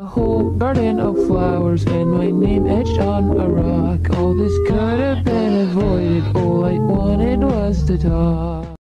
A whole garden of flowers and my name etched on a rock. All this could have been avoided. All I wanted was to talk.